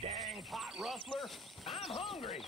Pearson, you dang pot rustler. I'm hungry.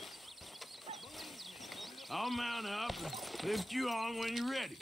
I'll mount up and lift you on when you're ready.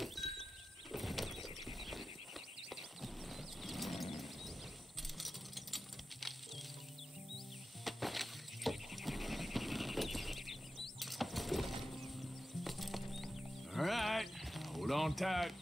All right, hold on tight.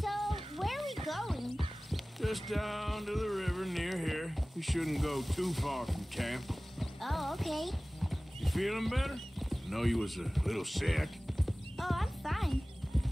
So, where are we going? Just down to the river near here. You shouldn't go too far from camp. Oh, okay. You feeling better? I know you was a little sick. Oh, I'm fine.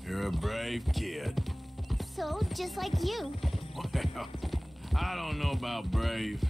You're a brave kid. So, just like you. Well, I don't know about brave.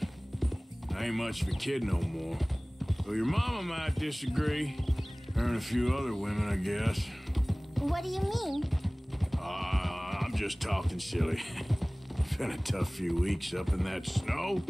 I ain't much of a kid no more. Though your mama might disagree. Her and a few other women, I guess. What do you mean? Uh, I'm just talking silly. Been a tough few weeks up in that snow.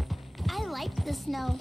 I like the snow.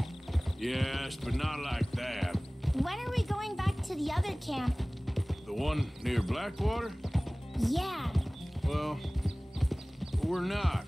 Yes, but not like that. When are we going back to the other camp? The one near Blackwater? Yeah. Well, we're not.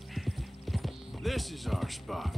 This is our spot.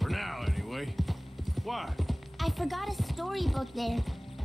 For now, anyway. Why? I forgot a storybook there.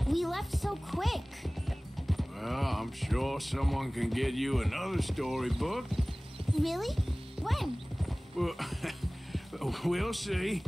We left so quick. Well, I'm sure someone can get you another storybook. Really? When? Well, we'll see.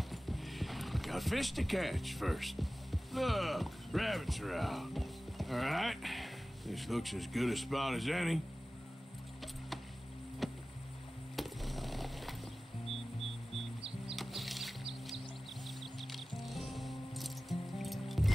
Got fish to catch first. Look, rabbits are out. All right. This looks as good a spot as any.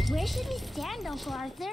Where should we stand, Uncle Arthur?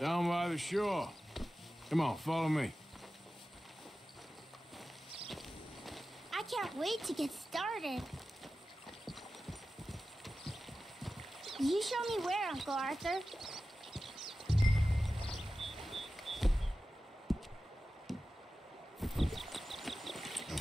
Down by the shore. Come on, follow me. Can't wait to get started. You show me where, Uncle Arthur.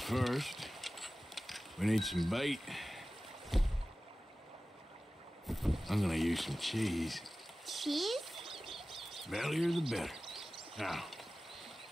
First, we need some bait. I'm gonna use some cheese. Cheese? Bellier the better. Now,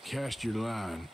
cast your line.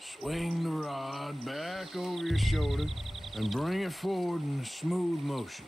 Swing the rod back over your shoulder and bring it forward in a smooth motion.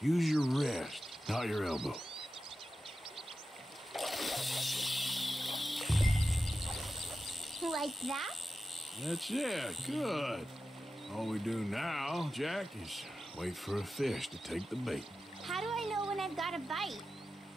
Use your wrist, not your elbow. Like that? That's it. Good. All we do now, Jack, is wait for a fish to take the bait. How do I know when I've got a bite?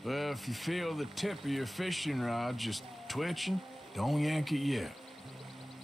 Well, if you feel the tip of your fishing rod just twitching, don't yank it yet.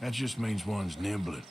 That just means one's nibbling.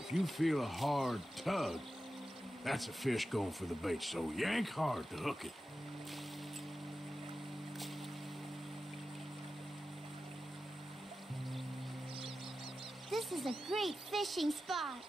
If you feel a hard tug, that's a fish going for the bait, so yank hard to hook it. This is a great fishing spot.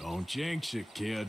Don't jinx it, kid.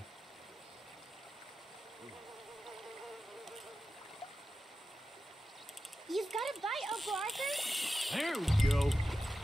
You've got a bite, Uncle Arthur? There we go.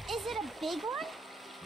Is it a big one?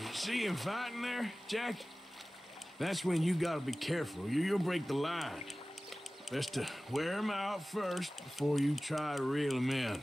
You see him fighting there, Jack? That's when you gotta be careful. You, you'll break the line. Best to wear him out first before you try to reel him in.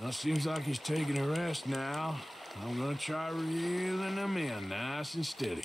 Now, seems like he's taking a rest now. I'm gonna try reeling him in nice and steady.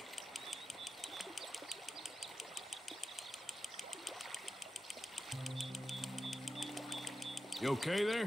You okay there?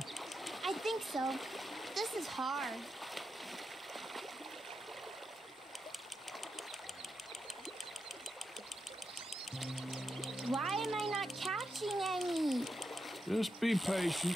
I think so. This is hard. Why am I not catching any? Just be patient.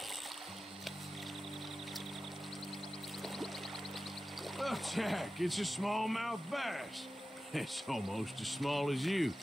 Oh, Jack, it's a smallmouth bass. It's almost as small as you.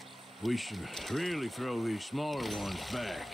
We should really throw these smaller ones back.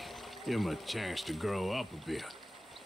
Give them a chance to grow up a bit.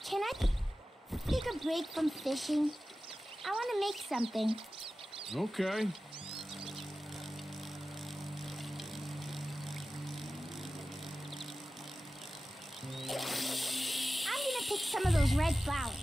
Can I take a break from fishing? I want to make something. Okay. I'm gonna pick some of those red flowers.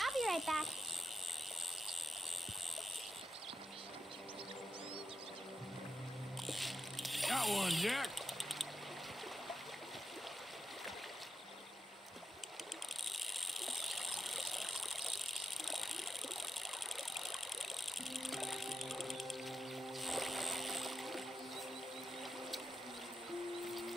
I'll be right back. Got one, Jack.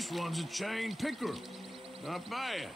This one's a chain pickerel. Not bad.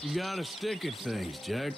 You gotta stick at things, Jack.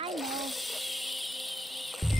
I know.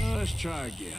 Now, let's try again.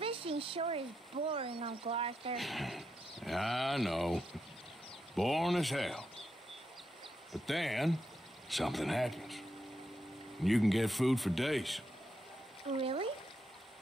Fishing sure is boring, Uncle Arthur. I know. Boring as hell. But then, something happens. And you can get food for days, Really?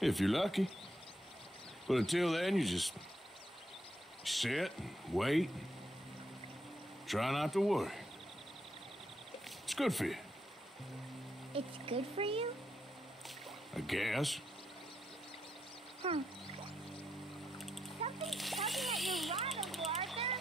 if you're lucky. But until then, you just sit and wait. And try not to worry. It's good for you, It's good for you? I guess. Huh. Something's tugging at your rod, Uncle Arthur.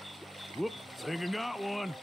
Whoop, think I got one.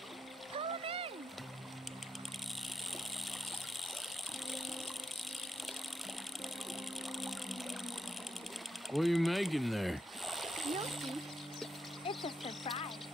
Pull him in. What are you making there? You'll see. It's a surprise.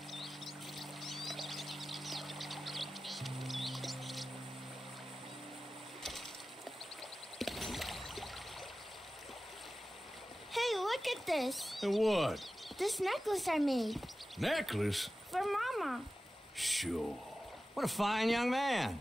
Hey, look at this. And what? This necklace I made Necklace? For Mama. Sure. What a fine young man.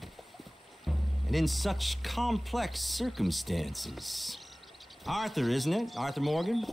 And in such complex circumstances. Arthur, isn't it? Arthur Morgan?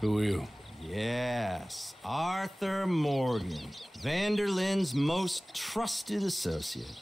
Who are you? Yes, Arthur Morgan, van der Linde's most trusted associate.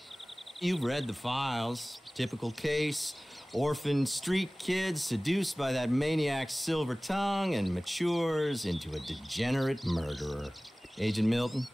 You've read the files. Typical case orphaned street kid seduced by that maniac's silver tongue and matures into a degenerate murderer. Agent Milton?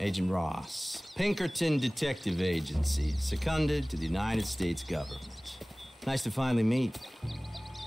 Agent Ross, Pinkerton Detective Agency, seconded to the United States government. Nice to finally meet.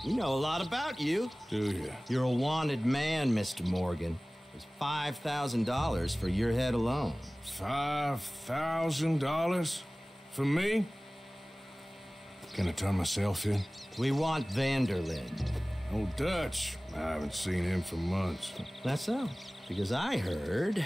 We know a lot about you. Do you? You're a wanted man, Mr. Morgan. There's $5,000 for your head alone. Five thousand dollars for me? Can I turn myself in? We want van der Linde. Oh, Dutch. I haven't seen him for months. That's so. Because I heard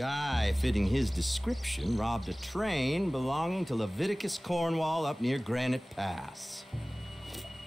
guy fitting his description robbed a train belonging to Leviticus Cornwall up near Granite Pass.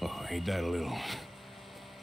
Oh, ain't that a little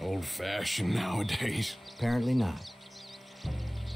old-fashioned nowadays? Apparently not.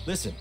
Listen.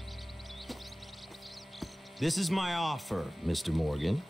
This is my offer, Mr. Morgan.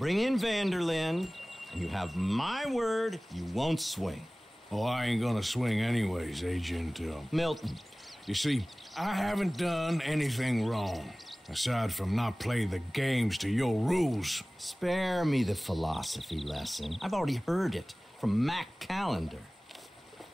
Bring in van der Linde, and you have my word you won't swing. Oh, I ain't gonna swing anyways, Agent. Uh, Milton, you see, I haven't done anything wrong, aside from not playing the games to your rules. spare me the philosophy lesson. I've already heard it from Mac Callander.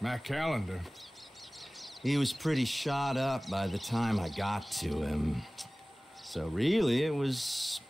Mac Callander. He was pretty shot up by the time I got to him. So really, it was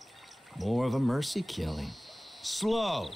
more of a mercy killing. Slow,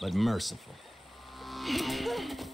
but merciful.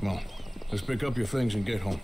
Come on, let's pick up your things and get home.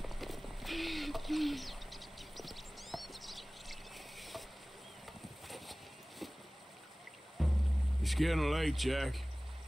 It's getting late, Jack.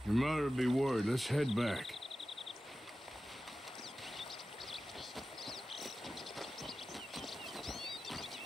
Your mother will be worried. Let's head back.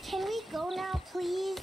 Can we go now, please?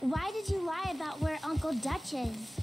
Why did you lie about where Uncle Dutch is?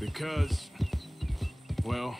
Because, well,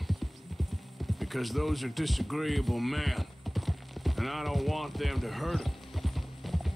because those are disagreeable men. And I don't want them to hurt him.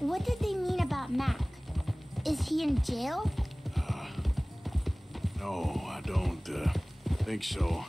What did they mean about Mac? Is he in jail? No, I don't uh, think so.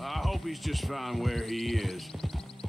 I hope he's just fine where he is.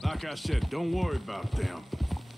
Like I said, don't worry about them.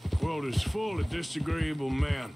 The world is full of disagreeable men.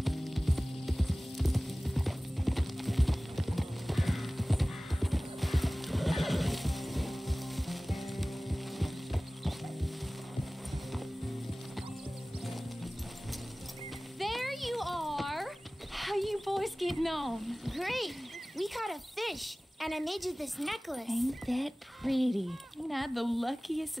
Boys getting on? Great! We caught a fish, and I made you this necklace. Ain't that pretty? Ain't I the luckiest?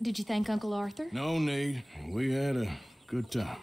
Did you thank Uncle Arthur? No need. We had a good time.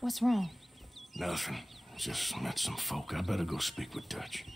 What's wrong? Nothing. Just met some folk. I better go speak with Dutch.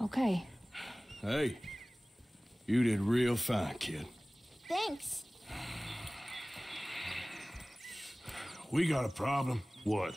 Okay. Hey, you did real fine, kid. Thanks. We got a problem. What?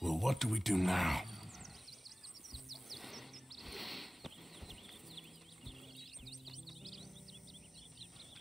Well, what do we do now?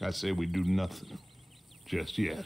I say we do nothing. Just yet.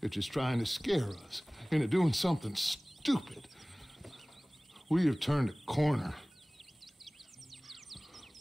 They're just trying to scare us into doing something stupid. We have turned a corner.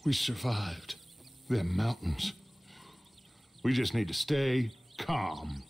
We survived them mountains. We just need to stay calm